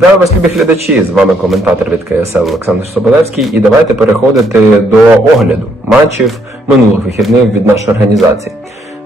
Вітаю вас, любі глядачі! З вами коментатор від КСЛ Олександр Соболевський. І давайте переходити до огляду матчів минулих вихідних від нашої організації.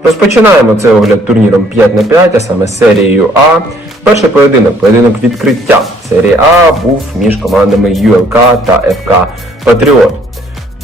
Розпочинаємо цей огляд турніром 5 на 5, а саме серією А. Перший поєдинок, поєдинок відкриття серії А був між командами ЮЛК та ФК Патріот.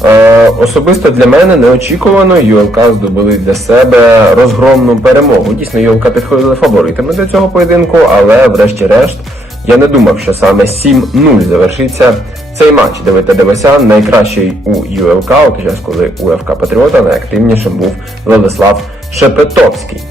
Е, особисто для мене неочікувано ЮЛК здобули для себе розгромну перемогу. Дійсно, ЮЛК підходили фаворитами до цього поєдинку, але врешті-решт я не думав, що саме 7-0 завершиться цей матч. Давид Девосян найкращий у ЮЛК, у той час, коли у ФК Патріота найактивнішим був Владислав Шепетовський.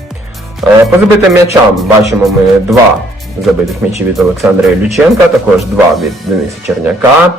Е, По забитим м'ячам бачимо ми два забитих м'ячі від Олександра Ілюченка, також два від Дениса Черняка.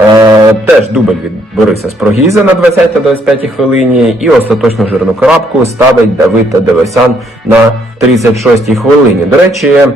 Е, Теж дубль від Бориса Спрогіза на 20-25 хвилині. І остаточну жирну крапку ставить Давид Девосян на 36-й хвилині. До речі,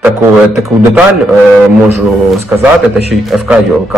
таку, таку деталь е, можу сказати, те, що ФК ЮЛК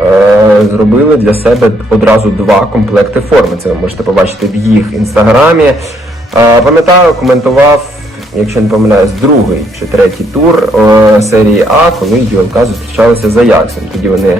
е, зробили для себе одразу два комплекти форми. Це ви можете побачити в їх інстаграмі. Е, пам'ятаю, коментував, якщо не помиляюсь, другий чи третій тур е, серії А, коли ЮЛК зустрічалися з Аяксом. Тоді вони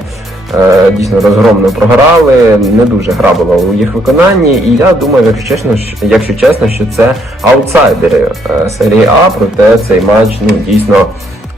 дійсно розгромно програли, не дуже гра була у їх виконанні. І я думаю, якщо чесно, що- якщо чесно, що це аутсайдери е, серії А, проте цей матч ну, дійсно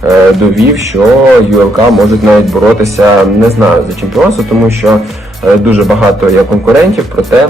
е, довів, що ЮЛК можуть навіть боротися, не знаю, за чемпіонство, тому що е, дуже багато є конкурентів, проте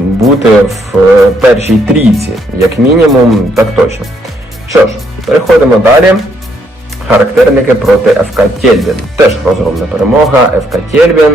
бути в е, першій трійці, як мінімум, так точно. Що ж, переходимо далі. Характерники проти ФК Тєльвін. Теж розгромна перемога ФК Тєльвін.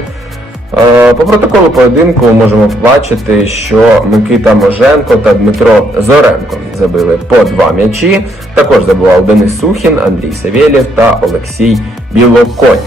Е, По протоколу поєдинку можемо побачити, що Микита Моженко та Дмитро Зоренко забили по два м'ячі. Також забував Денис Сухін, Андрій Савєлєв та Олексій Білоконь.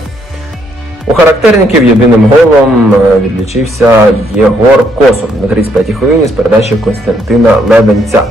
У характерників єдиним голом е, відлічився Єгор Косов на 35-й хвилині з передачі Константина Лебенця.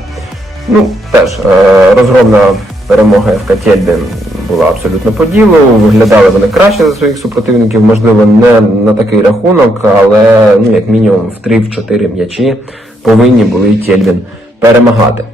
Ну, теж е, розгромна перемога ФК Тєльбін була абсолютно по ділу. Виглядали вони краще за своїх супротивників, можливо, не на такий рахунок, але ну, як мінімум в 3-4 м'ячі повинні були Тєльбін перемагати.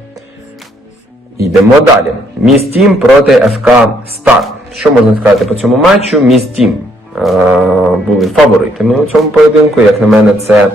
Йдемо далі. Містім проти ФК Стар. Що можна сказати по цьому матчу? Містім е, були фаворитами у цьому поєдинку. Як на мене, це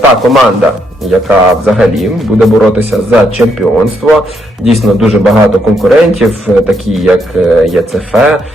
та команда, яка взагалі буде боротися за чемпіонство. Дійсно дуже багато конкурентів, е, такі як е, ЄЦФ,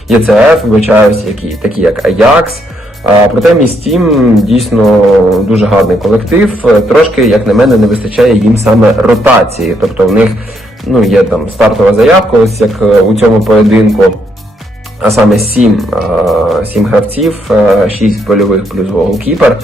ЄЦФ, вибачаюсь, які, такі як Аякс. Проте містім дійсно дуже гарний колектив. Е, Трошки, як на мене, не вистачає їм саме ротації. Тобто в них ну, є там стартова заявка, ось як е, у цьому поєдинку. А саме 7, 7 гравців, 6 польових плюс голкіпер.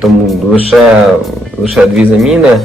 Тому лише, лише дві заміни.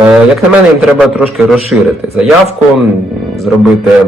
Е, Як на мене, їм треба трошки розширити заявку, зробити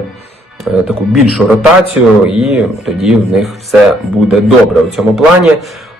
е, таку більшу ротацію, і тоді в них все буде добре у цьому плані.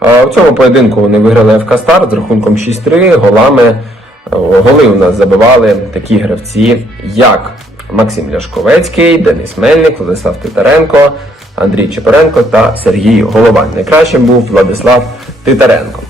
Е, У цьому поєдинку вони виграли ФК Старт з рахунком 6-3 голами. Голи у нас забивали такі гравці, як Максим Ляшковецький, Денис Мельник, Владислав Титаренко, Андрій Чепаренко та Сергій Головань. Найкращим був Владислав Титаренко.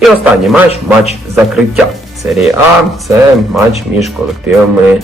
І останній матч матч закриття. Серії А це матч між колективами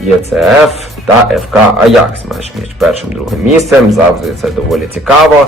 ЄЦФ та ФК Аякс. Матч між першим і другим місцем. Завжди це доволі цікаво.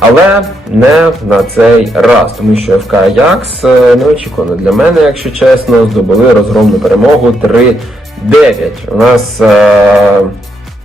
Але не на цей раз, тому що ФК Аякс е, неочікувано для мене, якщо чесно, здобули розгромну перемогу 3-9. У нас е,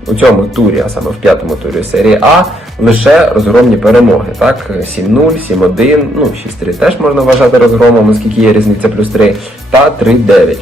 у цьому турі, а саме в п'ятому турі серії А, лише розгромні перемоги. Так, 7-0, 7-1, ну 6-3 теж можна вважати розгромом, оскільки є різниця плюс 3, та 3-9.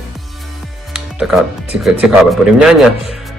Така цікаве порівняння.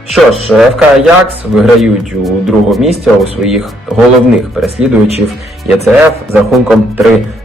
Що ж, ФК Аякс виграють у другому місці у своїх головних переслідувачів ЄЦФ з рахунком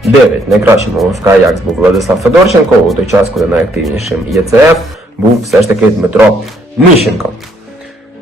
3-9. Найкращим у ФК Аякс був Владислав Федорченко, у той час, коли найактивнішим ЄЦФ був все ж таки Дмитро Міщенко.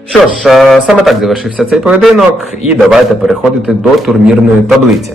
Що ж, е, саме так завершився цей поєдинок, і давайте переходити до турнірної таблиці.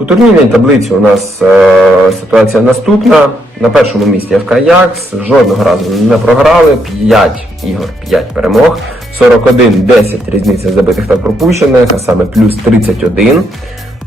У турнірній таблиці у нас е, ситуація наступна. На першому місці ФК Якс жодного разу не програли. 5 ігор, 5 перемог, 41-10 різниця забитих та пропущених, а саме плюс 31.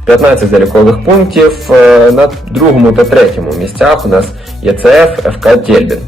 15 залікових пунктів. Е, На другому та третьому місцях у нас ЄЦФ, ФК Тєльбін.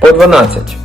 По 12 е,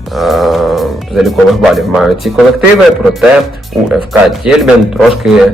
залікових балів мають ці колективи, проте у ФК Тєльбін трошки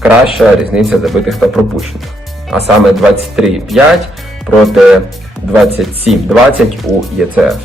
краща різниця забитих та пропущених. А саме 23-5 проти 27-20 у ЄЦФ.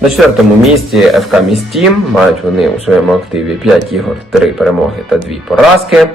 На четвертому місці ФК Містім мають вони у своєму активі 5 ігор, 3 перемоги та 2 поразки.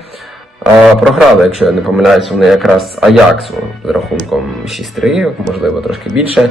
Програли, якщо я не помиляюсь, вони якраз Аяксу з рахунком 6-3, можливо, трошки більше.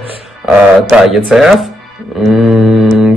Та ЄЦФ.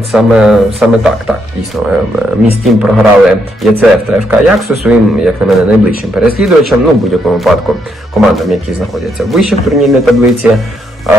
Саме, саме так, так, дійсно. Е, Містім програли ЄЦФ та ФК Аяксу своїм, як на мене, найближчим переслідувачам, ну, в будь-якому випадку командам, які знаходяться вище в турнірній таблиці. А,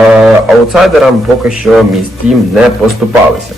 Аутсайдерам поки що містім не поступалися.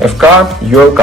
ФК ЮЛК.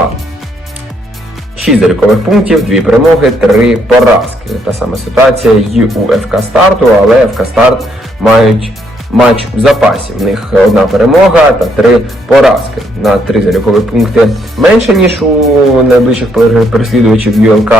6 залікових пунктів, 2 перемоги, 3 поразки. Та сама ситуація і у ФК Старту, але ФК Старт мають матч в запасі. В них одна перемога та три поразки. На три залікові пункти менше, ніж у найближчих переслідувачів ЮЛК.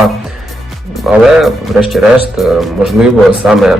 Але, врешті-решт, можливо, саме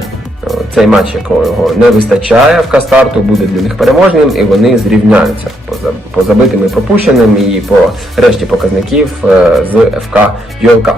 цей матч, якого не вистачає в Кастарту, буде для них переможним, і вони зрівняються по, за- забитим і пропущеним і по решті показників е, з ФК ЮЛК.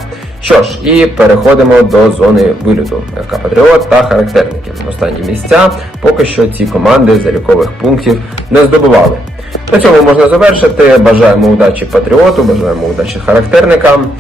Що ж, і переходимо до зони виліту ФК Патріот та характерників. Останні місця поки що ці команди залікових пунктів не здобували. На цьому можна завершити. Бажаємо удачі Патріоту, бажаємо удачі характерникам.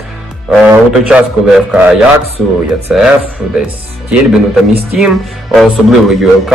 Е, У той час, коли ФК Аяксу, ЯЦФ, десь Тєльбіну та Містім, особливо ЮЛК,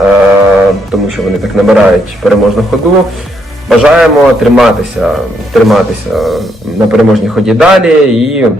е, тому що вони так набирають переможну ходу. Бажаємо триматися, триматися на переможній ході далі і е,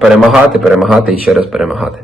перемагати, перемагати і ще раз перемагати.